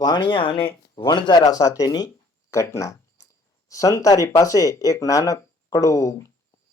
વાણિયા અને વણઝારા સાથેની ઘટના. સંતારી પાસે એક નાનકડું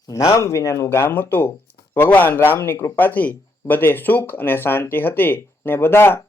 નામ વિનાનું ગામ હતું. ભગવાન રામની કૃપાથી બધે સુખ અને શાંતિ હતી ને બધા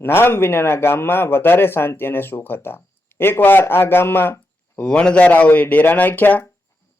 નામ વિનાના ગામમાં વધારે શાંતિ અને સુખ હતા. એકવાર આ ગામમાં વણઝારાઓએ ડેરા નાખ્યા.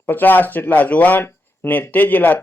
પચાસ જેટલા જુવાન ને તેજીલા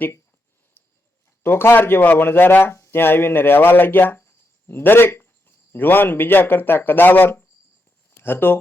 તોખાર જેવા વણઝારા ત્યાં આવીને રહેવા લાગ્યા. દરેક જુવાન બીજા કરતા કદાવર હતો.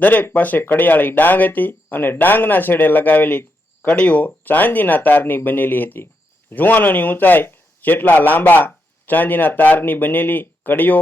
દરેક પાસે કડિયાળી ડાંગ હતી અને ડાંગના છેડે લગાવેલી કડીઓ ચાંદીના તારની બનેલી હતી. જુવાનોની ઊંચાઈ જેટલા લાંબા ચાંદીના તારની બનેલી કડીઓ,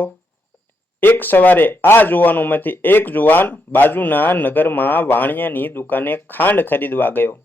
એક સવારે આ જુવાનોમાંથી એક જુવાન બાજુના નગરમાં વાણિયાની દુકાને ખાંડ ખરીદવા ગયો.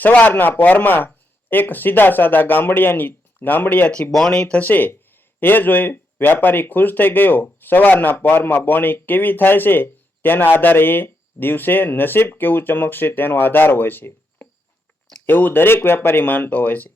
સવારના પહોરમાં એક સીધા સાદા ગામડિયાની ગામડિયાથી બોણી થશે. એ જોઈ વ્યાપારી ખુશ થઈ ગયો. સવારના પરમાં બોણી કેવી થાય છે તેના આધારે એ દિવસે નસીબ કેવું ચમકશે તેનો આધાર હોય છે. એવું દરેક વેપારી માનતો હોય છે.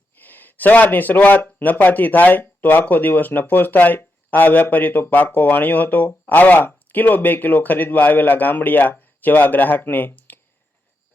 સવારની શરૂઆત નફાથી થાય તો આખો દિવસ નફો જ થાય. આ વેપારી તો પાકો વાણ્યો હતો. આવા કિલો બે કિલો ખરીદવા આવેલા ગામડિયા જેવા ગ્રાહકને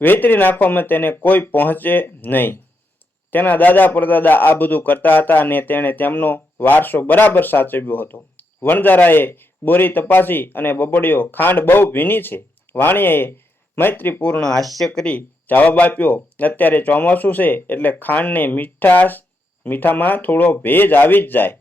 વેતરી નાખવામાં તેને કોઈ પહોંચે નહીં. તેના દાદા પરદાદા આ બધું કરતા હતા અને તેણે તેમનો વારસો બરાબર સાચવ્યો હતો. વણજારાએ બોરી તપાસી અને બબડ્યો ખાંડ બહુ ભીની છે. વાણિયાએ મૈત્રીપૂર્ણ હાસ્ય કરી જવાબ આપ્યો, અત્યારે ચોમાસું છે એટલે ખાંડને મીઠાશ, મીઠામાં થોડો ભેજ આવી જ જાય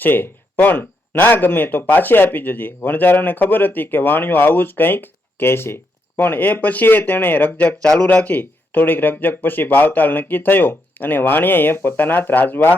છે. પણ ના ગમે તો પાછી આપી જજે. વણજારાને ખબર હતી કે વાણિયો આવું જ કંઈક કહેશે. પણ એ પછી તેણે રકજક ચાલુ રાખી. થોડીક રગજક પછી ભાવતાલ નક્કી થયો અને વાણિયાએ પોતાના ત્રાજવા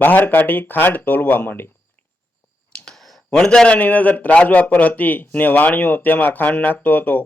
બહાર કાઢી ખાંડ તોલવા માંડી. વણજારાની નજર ત્રાજવા પર હતી ને વાણિયો તેમાં ખાંડ નાખતો હતો.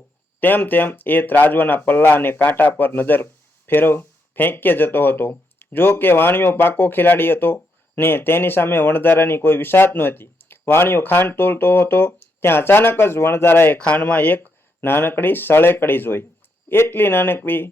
તેમ તેમ એ ત્રાજવાના પલ્લા અને કાંટા પર નજર ફેરવ ફેંકે જતો હતો. જો કે વાણિયો પાકો ખેલાડી હતો ને તેની સામે વણજારાની કોઈ વિસાત નહોતી. વાણિયો ખાંડ તોલતો હતો ત્યાં અચાનક જ વણજારાએ ખાંડમાં એક નાનકડી સળેકડી જોઈ. એટલી નાનકડી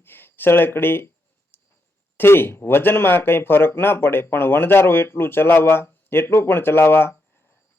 સળેકડી થી વજનમાં કંઈ ફરક ન પડે, પણ વણજારો એટલું ચલાવવા, એટલું પણ ચલાવવા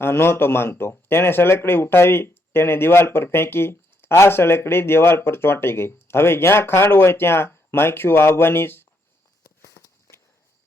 નહોતો માંગતો. તેણે સળેકડી ઉઠાવી તેને દિવાલ પર ફેંકી, આ સળેકડી દિવાલ પર ચોંટી ગઈ. હવે જ્યાં ખાંડ હોય ત્યાં માખીઓ આવવાની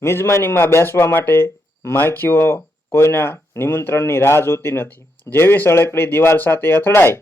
મિજમાનીમાં બેસવા માટે માખીઓ કોઈના નિમંત્રણની રાહ જોતી નથી. જેવી સળેકડી દિવાલ સાથે અથડાઈ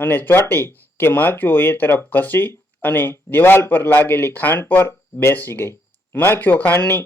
અને ચોંટી કે માખીઓ એ તરફ ઘસી અને દિવાલ પર લાગેલી ખાંડ પર બેસી ગઈ. માખીઓ ખાંડની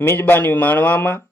મિજબાની માણવામાં.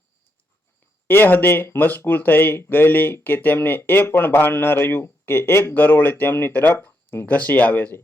એ હદે મશગુલ થઈ ગયેલી કે તેમને એ પણ ભાન ન રહ્યું કે એક ગરોળી તેમની તરફ ઘસી આવે છે.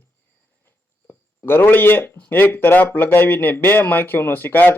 ગરોળીએ એક તરફ લગાવીને બે માખીઓનો શિકાર,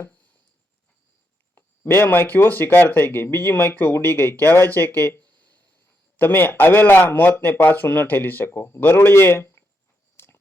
બે માખીઓ શિકાર થઈ ગઈ. બીજી માખીઓ ઉડી ગઈ. કહેવાય છે કે તમે આવેલા મોતને પાછું ન ઠેલી શકો. ગરોળીએ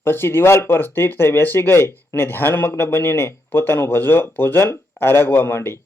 પછી દિવાલ પર સ્થિર થઈ બેસી ગઈ અને ધ્યાનમગ્ન બનીને પોતાનું ભજો- ભોજન આરગવા માંડી.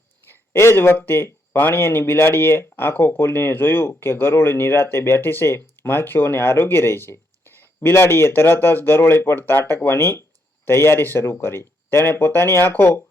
એ જ વખતે પાણીયાની બિલાડીએ આંખો ખોલીને જોયું કે ગરોળી નિરાતે બેઠી છે માખીઓને આરોગી રહી છે. બિલાડીએ તરત જ ગરોળી પર તાટકવાની તૈયારી શરૂ કરી. તેણે પોતાની આંખો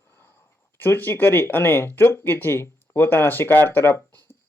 ચૂંચી કરી અને ચૂપકીથી પોતાના શિકાર તરફ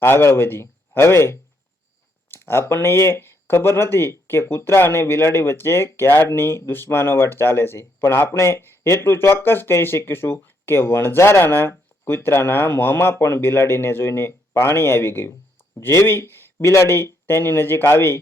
આગળ વધી. હવે આપણને એ ખબર નથી કે કૂતરા અને બિલાડી વચ્ચે ક્યારની દુશ્મનાવટ ચાલે છે. પણ આપણે એટલું ચોક્કસ કહી શકીશું કે વણઝારાના કૂતરાના મોંમાં પણ બિલાડીને જોઈને પાણી આવી ગયું. જેવી બિલાડી તેની નજીક આવી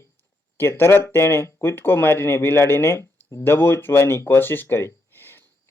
કે તરત તેણે કૂદકો મારીને બિલાડીને દબોચવાની કોશિશ કરી.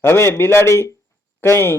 હવે બિલાડી કંઈ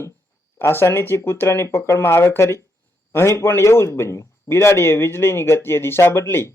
આસાનીથી કૂતરાની પકડમાં આવે ખરી? અહીં પણ એવું જ બન્યું. બિલાડીએ વીજળીની ગતિએ દિશા બદલી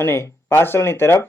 અને પાછળની તરફ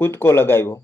કૂદકો લગાવ્યો.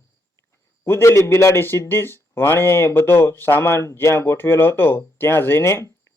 કૂદેલી બિલાડી સીધી જ વાણિયાએ બધો સામાન જ્યાં ગોઠવેલો હતો ત્યાં જઈને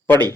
પડી.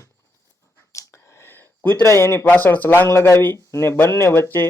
કૂતરાએ એની પાછળ છલાંગ લગાવી ને બંને વચ્ચે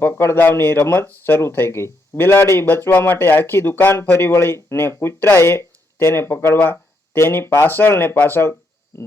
પકડદાવની રમત શરૂ થઈ ગઈ. બિલાડી બચવા માટે આખી દુકાન ફરી વળી ને કૂતરાએ તેને પકડવા તેની પાછળ ને પાછળ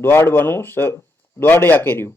દોડવાનું દોડ્યા કર્યું.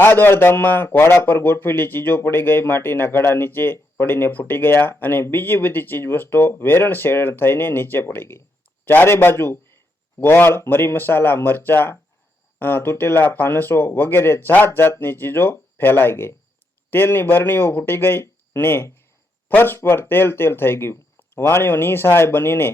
આ દોડધામમાં ઘોડા પર ગોઠવેલી ચીજો પડી ગઈ, માટીના ઘડા નીચે પડીને ફૂટી ગયા અને બીજી બધી ચીજ વસ્તુઓ વેરણ શેરણ થઈને નીચે પડી ગઈ. ચારે બાજુ ગોળ, મરી મસાલા, મરચા તૂટેલા ફાનસો વગેરે જાત જાતની ચીજો ફેલાઈ ગઈ. તેલની બરણીઓ ફૂટી ગઈ ને ફર્શ પર તેલ તેલ થઈ ગયું. વાણીઓ નિસહાય બનીને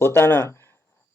પોતાના,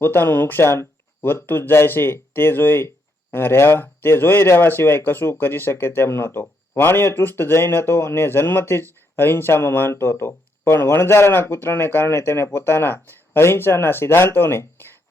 પોતાનું નુકસાન વધતું જ જાય છે તે જોઈ રહેવા તે જોઈ રહેવા સિવાય કશું કરી શકે તેમ નહોતો. વાણિયો ચુસ્ત જૈન હતો ને જન્મથી જ અહિંસામાં માનતો હતો. પણ વણઝારાના કૂતરાને કારણે તેને પોતાના અહિંસાના સિદ્ધાંતોને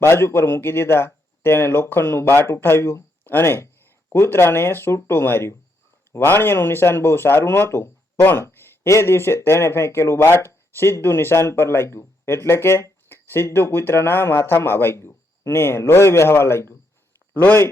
બાજુ પર મૂકી દીધા. તેણે લોખંડનું બાટ ઉઠાવ્યું અને કૂતરાને સૂટું માર્યું. વાણિયાનું નિશાન બહુ સારું નહોતું, પણ એ દિવસે તેણે ફેંકેલું બાટ સીધું નિશાન પર લાગ્યું, એટલે કે સીધું કૂતરાના માથામાં વાગ્યું ને લોહી વહેવા લાગ્યું. લોહી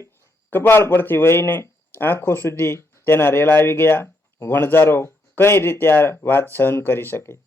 કપાળ પરથી વહીને આંખો સુધી તેના રેલા આવી ગયા. વણઝારો કઈ રીતે આ વાત સહન કરી શકે?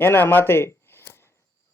એના માથે,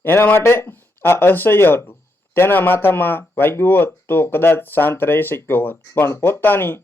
એના માટે આ અસહ્ય હતું. તેના માથામાં વાગ્યું હોત તો કદાચ શાંત રહી શક્યો હોત. પણ પોતાની,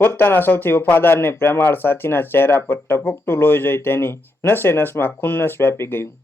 પોતાના સૌથી વફાદાર ને પ્રેમાળ સાથીના ચહેરા પર ટપકતું લોહી જોઈ તેની નસે નસમાં ખુન્નસ વ્યાપી ગયું.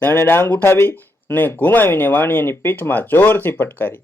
તેણે ડાંગ ઉઠાવી ને ઘુમાવીને વાણિયાની પીઠમાં જોરથી ફટકારી.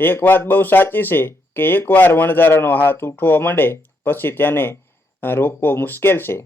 એક વાત બહુ સાચી છે કે એકવાર વણઝારાનો હાથ ઉઠવા માંડે, પછી તેને રોકવો મુશ્કેલ છે.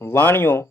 વાણિયો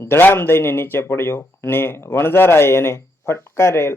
ધડામ દઈને નીચે પડ્યો ને વણઝારાએ એને ફટકારેલ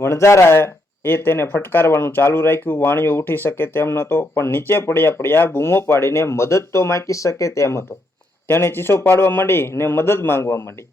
વણઝારાએ એ તેને ફટકારવાનું ચાલુ રાખ્યું. વાણિયો ઉઠી શકે તેમ નહોતો, પણ નીચે પડ્યા પડ્યા બૂમો પાડીને મદદ તો માગી શકે તેમ હતો. તેણે ચીસો પાડવા માંડી ને મદદ માંગવા માંડી.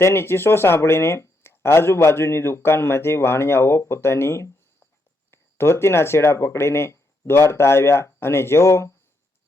તેની ચીસો સાંભળીને આજુબાજુની દુકાનમાંથી વાણિયાઓ પોતાની ધોતીના છેડા પકડીને દોડતા આવ્યા અને જેઓ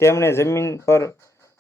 તેમણે જમીન પર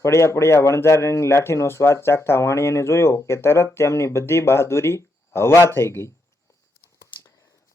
પડ્યા પડ્યા વણઝારાની લાઠીનો સ્વાદ ચાખતા વાણિયાને જોયો કે તરત તેમની બધી બહાદુરી હવા થઈ ગઈ.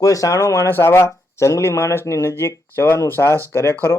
કોઈ સાણો માણસ આવા જંગલી માણસની નજીક જવાનું સાહસ કરે ખરો?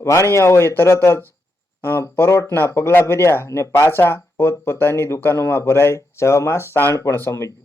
વાણિયાઓએ તરત જ પરોઠના પગલાં ભર્યા ને પાછા પોતપોતાની દુકાનોમાં ભરાઈ જવામાં શાણ પણ સમજ્યું.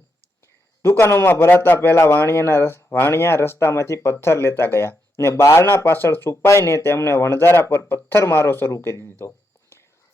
દુકાનોમાં ભરાતા પહેલા વાણિયાના વાણિયા રસ્તામાંથી પથ્થર લેતા ગયા ને બાળના પાછળ છુપાઈને તેમણે વણઝારા પર પથ્થર મારો શરૂ કરી દીધો.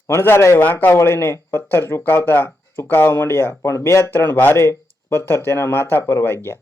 વણઝારાએ વાંકા વળીને પથ્થર ચૂકાવતા, ચૂકાવવા માંડ્યા, પણ બે ત્રણ ભારે પથ્થર તેના માથા પર વાગ્યા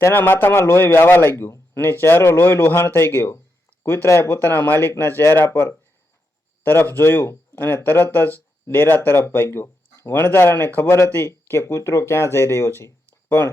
તેના માથામાં લોહી વ્યાવા લાગ્યું ને ચહેરો લોહી લુહાણ થઈ ગયો. કૂતરાએ પોતાના માલિકના ચહેરા પર તરફ જોયું અને તરત જ ડેરા તરફ ભાગ્યો. વણઝારાને ખબર હતી કે કૂતરો ક્યાં જઈ રહ્યો છે. પણ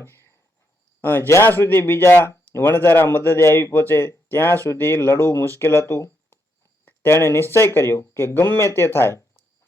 જ્યાં સુધી બીજા વણઝારા મદદે આવી પહોંચે, ત્યાં સુધી લડવું મુશ્કેલ હતું. તેણે નિશ્ચય કર્યો કે ગમે તે થાય,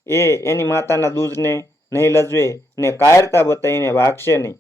એ એની માતાના દૂધને નહીં લજવે ને કાયરતા બતાવીને વાગશે નહીં.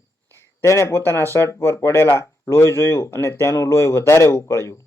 તેણે પોતાના શર્ટ પર પડેલા લોહી જોયું અને તેનું લોહી વધારે ઉકળ્યું.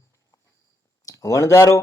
વણઝારો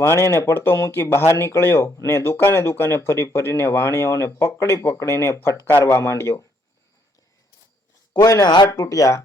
વાણિયાને પડતો મૂકી બહાર નીકળ્યો ને દુકાને દુકાને ફરી ફરીને વાણિયાઓને પકડી પકડીને ફટકારવા માંડ્યો. કોઈને હાથ તૂટ્યા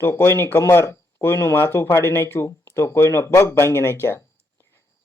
તો કોઈની કમર, કોઈનું માથું ફાડી નાખ્યું તો કોઈનો પગ ભાંગી નાખ્યા.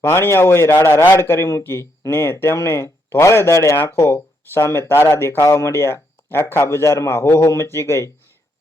વાણિયાઓએ રાડા રાડ કરી મૂકી ને તેમણે ધોળે દાડે આંખો સામે તારા દેખાવા માંડ્યા. આખા બજારમાં હો હો મચી ગઈ.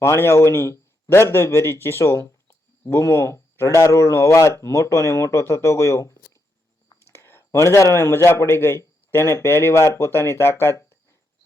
વાણિયાઓની દર્દભરી ચીસો બૂમો રડારોળનો અવાજ મોટો ને મોટો થતો ગયો. વણઝારાને મજા પડી ગઈ. તેને પહેલીવાર પોતાની તાકાત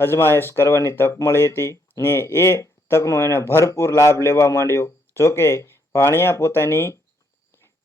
અજમાયશ કરવાની તક મળી હતી ને એ તકનો એને ભરપૂર લાભ લેવા માંડ્યો. જોકે ભાણિયા પોતાની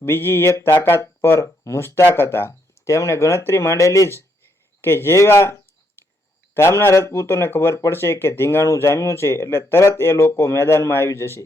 બીજી એક તાકાત પર મુસ્તાક હતા. તેમણે ગણતરી માંડેલી જ કે જેવા ગામના રજપૂતોને ખબર પડશે કે ધીંગાણું જામ્યું છે એટલે તરત એ લોકો મેદાનમાં આવી જશે.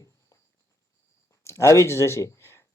આવી જ જશે.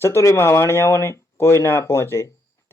ચતુરીમાં વાણિયાઓને કોઈ ના પહોંચે.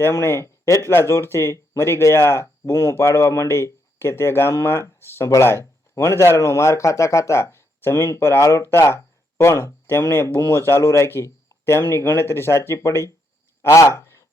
તેમણે એટલા જોરથી મરી ગયા બૂમો પાડવા માંડી કે તે ગામમાં સંભળાય. વણઝારાનો માર ખાતા ખાતા જમીન પર આળોટતા પણ તેમણે બૂમો ચાલુ રાખી. તેમની ગણતરી સાચી પડી. આ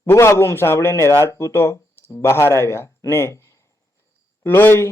બૂમાબૂમ સાંભળીને રાજપૂતો બહાર આવ્યા ને લોહી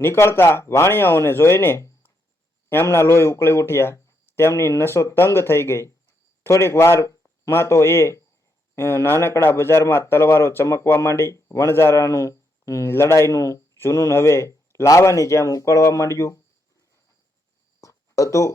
નીકળતા વાણિયાઓને જોઈને એમના લોહી ઉકળી ઉઠ્યા. તેમની નસો તંગ થઈ ગઈ. થોડીક વારમાં તો એ નાનકડા બજારમાં તલવારો ચમકવા માંડી, વણઝારાનું લડાઈનું જૂનૂન હવે લાવાની જેમ ઉકળવા માંડ્યું. હતું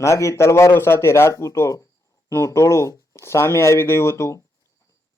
નાગી તલવારો સાથે રાજપૂતોનું ટોળું સામે આવી ગયું હતું.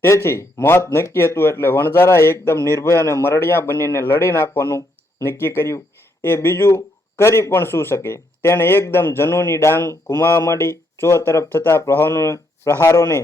તેથી મોત નક્કી હતું એટલે વણઝારાએ એકદમ નિર્ભય અને મરડિયા બનીને લડી નાખવાનું નક્કી કર્યું. એ બીજું કરી પણ શું શકે? તેણે એકદમ જનુની ડાંગ ઘુમાવા માંડી. ચો તરફ થતા પ્રહારો પ્રહારોને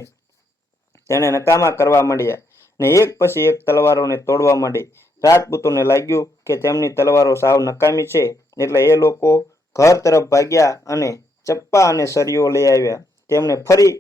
તેણે નકામા કરવા માંડ્યા ને એક પછી એક તલવારોને તોડવા માંડી. રાજપૂતોને લાગ્યું કે તેમની તલવારો સાવ નકામી છે, એટલે એ લોકો ઘર તરફ ભાગ્યા અને ચપ્પા અને સરીઓ લઈ આવ્યા. તેમણે ફરી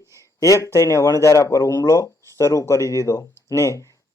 એક થઈને વણઝારા પર હુમલો શરૂ કરી દીધો ને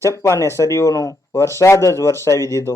ચપ્પા ને સરીઓનો વરસાદ જ વરસાવી દીધો.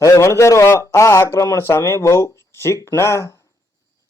હવે વણઝારો આ આક્રમણ સામે બહુ શીખના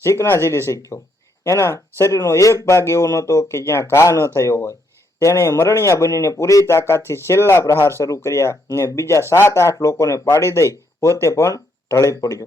શીખના ઝીલી શીખ્યો. એના શરીરનો એક ભાગ એવો નહોતો કે જ્યાં ઘા ન થયો હોય. તેણે મરણિયા બનીને પૂરી તાકાતથી છેલ્લા પ્રહાર શરૂ કર્યા ને બીજા સાત આઠ લોકોને પાડી દઈ પોતે પણ ઢળી પડ્યો.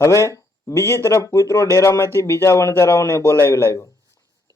હવે બીજી તરફ કૂતરો ડેરામાંથી બીજા વણઝારાઓને બોલાવી લાવ્યો.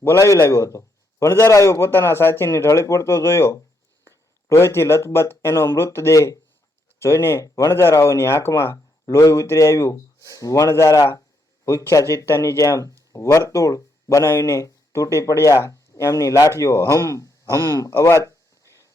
બોલાવી લાવ્યો હતો. વણઝારાઓ પોતાના સાથીને ઢળી પડતો જોયો. લોહીથી લથબથ એનો મૃતદેહ જોઈને વણઝારાઓની આંખમાં લોહી ઉતરી આવ્યું. વણઝારા ભૂખ્યા ચિત્તાની જેમ વર્તુળ બનાવીને તૂટી પડ્યા. એમની લાઠીઓ હમ હમ અવાજ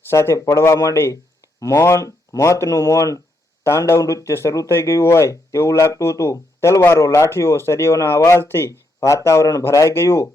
સાથે પડવા માંડી. મૌન મોતનું મૌન તાંડવ નૃત્ય શરૂ થઈ ગયું હોય તેવું લાગતું હતું. તલવારો, લાઠીઓ, સરીઓના અવાજથી વાતાવરણ ભરાઈ ગયું.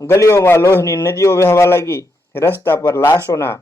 ગલીઓમાં લોહીની નદીઓ વહેવા લાગી. રસ્તા પર લાશોના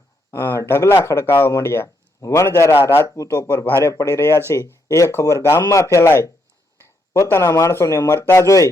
ઢગલા ખડકાવા મળ્યા વણજારા રાજપૂતો પર ભારે પડી રહ્યા છે. એ ખબર ગામમાં ફેલાય. પોતાના માણસોને મરતા જોઈ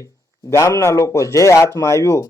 ગામના લોકો જે હાથમાં આવ્યું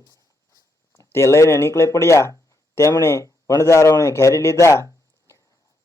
તે લઈને નીકળી પડ્યા. તેમણે વણજારાઓને ઘેરી લીધા.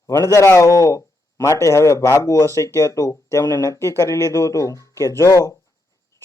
વણજારાઓ માટે હવે ભાગવું અશક્ય હતું. તેમણે નક્કી કરી લીધું હતું કે જો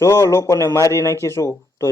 જો લોકોને મારી નાખીશું તો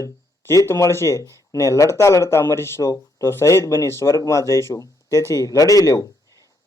જીત મળશે ને લડતા લડતા મરીશું તો શહીદ બની સ્વર્ગમાં જઈશું. તેથી લડી લેવું.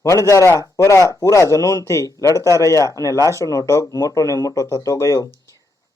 વણજારા પૂરા પૂરા જનૂનથી લડતા રહ્યા અને લાશોનો ઢગ મોટો ને મોટો થતો ગયો.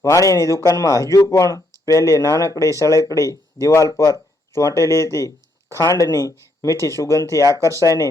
વાણિયાની દુકાનમાં હજુ પણ પહેલી નાનકડી સળેકડી દિવાલ પર ચોંટેલી હતી. ખાંડની મીઠી સુગંધથી આકર્ષાઈને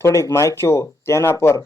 થોડીક માખીઓ તેના પર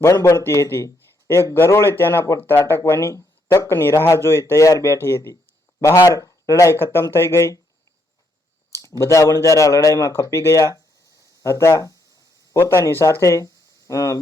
બણબણતી હતી. એક ગરોળે તેના પર ત્રાટકવાની તકની રાહ જોઈ તૈયાર બેઠી હતી. બહાર લડાઈ ખતમ થઈ ગઈ. બધા વણજારા લડાઈમાં ખપી ગયા હતા. પોતાની સાથે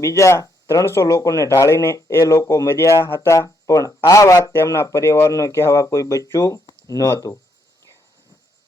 બીજા ત્રણસો લોકોને ઢાળીને એ લોકો મર્યા હતા, પણ આ વાત તેમના પરિવારને કહેવા કોઈ બચ્યું નહોતું.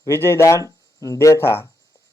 વિજયદાન દેથા.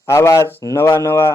આવા નવા નવા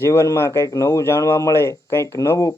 જીવનમાં કંઈક નવું જાણવા મળે, કંઈક નવું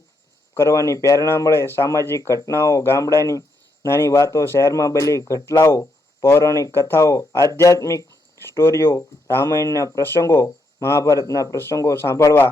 કરવાની પ્રેરણા મળે. સામાજિક ઘટનાઓ, ગામડાની નાની વાતો, શહેરમાં બની ઘટલાઓ પૌરાણિક કથાઓ, આધ્યાત્મિક સ્ટોરીઓ, રામાયણના પ્રસંગો, મહાભારતના પ્રસંગો સાંભળવા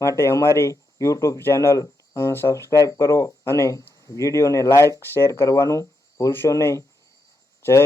માટે અમારી યુટ્યુબ ચેનલ સબસ્ક્રાઈબ કરો અને વિડીયોને લાઇક, શેર કરવાનું ભૂલશો નહીં. જય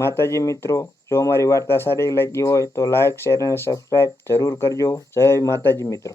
માતાજી મિત્રો. જો અમારી વાર્તા સારી લાગી હોય તો લાઇક, શેર અને સબસ્ક્રાઈબ જરૂર કરજો. જય માતાજી મિત્રો.